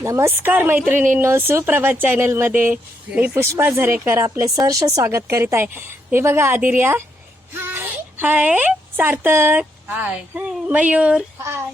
नमस्कार मैत्रिणींनो सुप्रभात चॅनलमध्ये. मी पुष्पा झरेकर आपले सहर्ष स्वागत करीत आहे. हे बघा आदिर्या. हाय सार्थक. हाय. मयूर. हाय.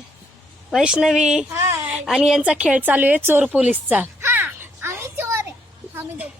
वैष्णवी. हाय. आणि यांचा खेळ चालू आहे चोर पोलीसचा. हा आम्ही चोर आहे. आम्ही दोघ.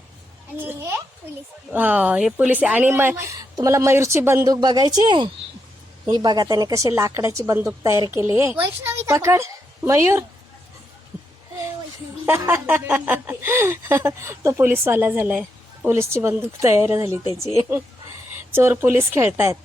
आणि हे पोलीस. हो, हे आणि म तुम्हाला मयूरची बंदूक बघायची आहे? ही बघा त्याने कशी लाकडाची बंदूक तयार केली आहे. वैष्णवी पकड. मयूर. तो पोलीसवाला झालाय. पोलीसची बंदूक तयार झाली त्याची. चोर पोलीस खेळतायत.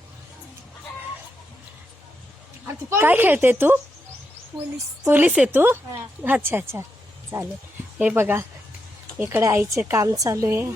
काय खेळते तू? पोलीस. पोलीस आहे तू. अच्छा अच्छा. चालेल. हे बघा. इकडे आईचे काम चालू आहे.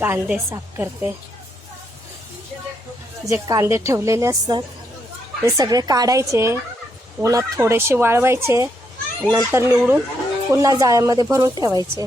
कांदे साफ करते. जे कांदे ठेवलेले असतात ते सगळे काढायचे. उन्हात थोडेसे वाळवायचे. नंतर निवडून पुन्हा जाळ्यामध्ये भरून ठेवायचे.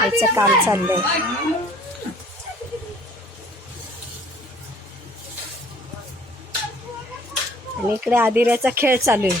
याचं काम चाललंय. आणि इकडे आदिऱ्याचा खेळ चालू आहे.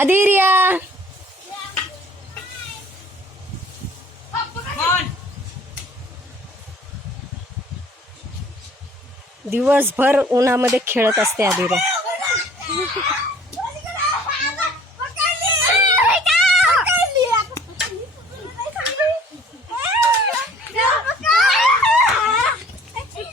अधिर्या दिवसभर उन्हामध्ये खेळत असते अभिरा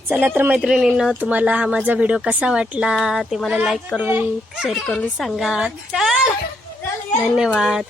चला तर मैत्रिणींनो तुम्हाला हा माझा व्हिडिओ कसा वाटला ते मला लाईक करून शेअर करून सांगा. धन्यवाद.